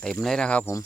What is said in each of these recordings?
เต็มเลยนะครับผม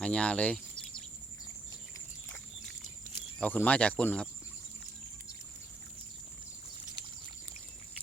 อาญาเลย เอาขึ้นมาจากคุณครับ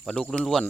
ปลาดุกล้วน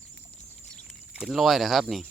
ๆเป็นร้อยนะครับนี่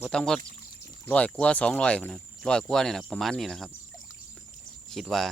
ว่าต้องก็ร้อยกว่าสองร้อยนะร้อยกัว่านี่แหละประมาณนี้นะครับ คิดว่า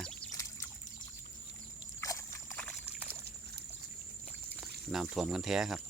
น้ำท่วมกันแท้ครับ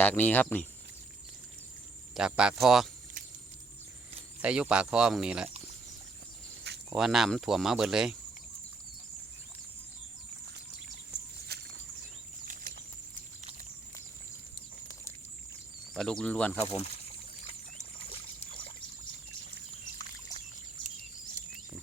จากนี้ครับนี่ จากปากท่อใส่ยุปากท่อตรงนี้แหละเพราะว่าน้ำมันท่วมมาเบิดเลย ปลาดุกล้วนครับผม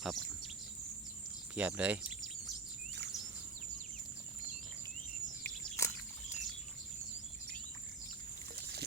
ครับเพียบเลย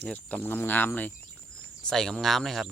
เนี่ยกำงามๆเลย ใส่กำงามเลยครับ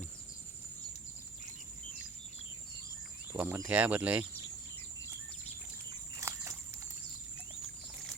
ถ่วมกันแท้เบิดเลย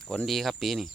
ผลดีครับปีนี้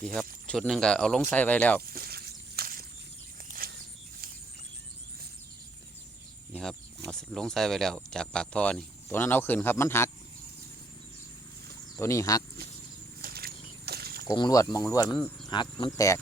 ดีครับ ชุดหนึ่งก็เอาลงใส่ไว้แล้ว นี่ครับเอาลงใส่ไว้แล้ว จากปากท่อนี่ ตัวนั้นเอาขึ้นครับมันหัก ตัวนี้หักกงลวดมองลวดมันหักมันแตก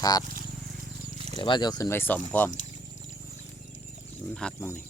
ขาด แต่ว่าจะเอาขึ้นไว้สอมพร้อม มันหักมองนี่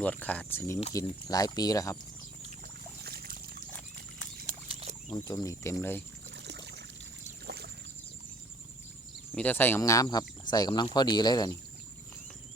ลวดขาดสนิมกินหลายปีแล้วครับมองจมนี่เต็มเลย มีแต่ใส่งามๆครับ ใส่กำลังพอดีเลยเลยนี่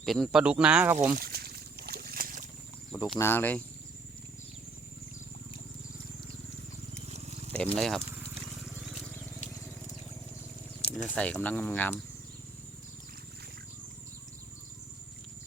เป็นปลาดุกนาครับผมปลาดุกนาเลย เต็มเลยครับนี่จะใส่กำลังงามๆ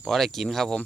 พอได้กินครับผม